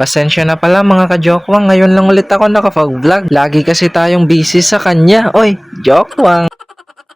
Pasensya na pala mga ka-jokwang, ngayon lang ulit ako nakapag-vlog. Lagi kasi tayong busy sa kanya. Oy, jokwang!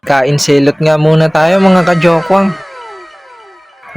Kain silot nga muna tayo mga ka-jokwang.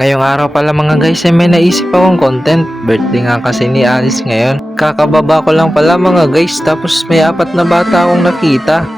Ngayong araw pala mga guys ay may naisip akong content. Birthday nga kasi ni Alice ngayon. Kakababa ko lang pala mga guys tapos may apat na bata akong nakita.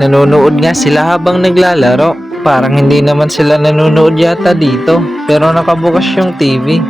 Nanonood nga sila habang naglalaro. Parang hindi naman sila nanonood yata dito. Pero nakabukas yung TV.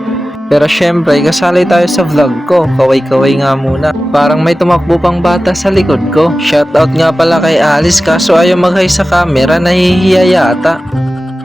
Pero syempre, kasali tayo sa vlog ko. Kaway-kaway nga muna. Parang may tumakbo pang bata sa likod ko. Shoutout nga pala kay Alice kaso ayaw mag-hi sa camera, nahihiya yata.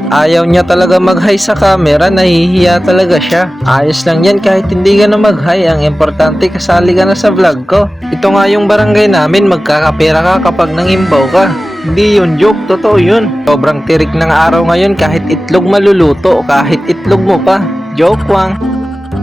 Ayaw niya talaga mag-hi sa camera, nahihiya talaga siya. Ayos lang yan kahit hindi ka na mag-hi. Ang importante kasali ka na sa vlog ko. Ito nga yung barangay namin, magkakapera ka kapag nangimbaw ka. Hindi yun joke, totoo yun. Sobrang tirik ng araw ngayon kahit itlog maluluto, kahit itlog mo pa. Joke lang.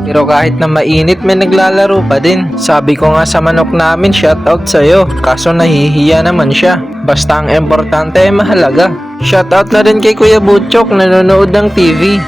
Pero kahit na mainit may naglalaro pa din. Sabi ko nga sa manok namin shoutout sa'yo. Kaso nahihiya naman siya. Basta ang importante ay mahalaga. Shoutout na rin kay Kuya Butchok nanonood ng TV.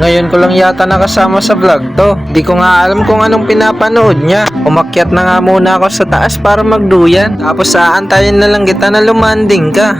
Ngayon ko lang yata nakasama sa vlog to. Di ko nga alam kung anong pinapanood niya. Umakyat na nga muna ako sa taas para magduyan. Tapos aantayin na lang kita na lumanding ka.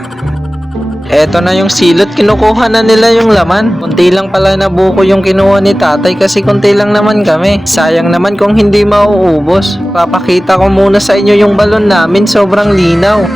Eto na yung silot, kinukuha na nila yung laman. Kunti lang pala na buko yung kinuha ni tatay kasi kunti lang naman kami. Sayang naman kung hindi mauubos. Papakita ko muna sa inyo yung balon namin, sobrang linaw.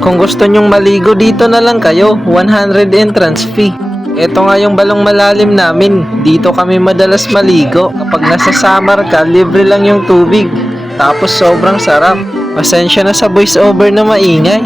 Kung gusto nyong maligo dito na lang kayo, 100 entrance fee. Ito nga yung balong malalim namin. Dito kami madalas maligo. Kapag nasa summer ka, libre lang yung tubig. Tapos sobrang sarap. Pasensya na sa voice over na maingay.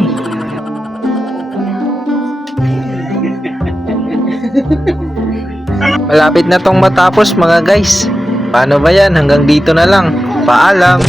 Malapit na tong matapos mga guys. Paano ba yan? Hanggang dito na lang. Paalam.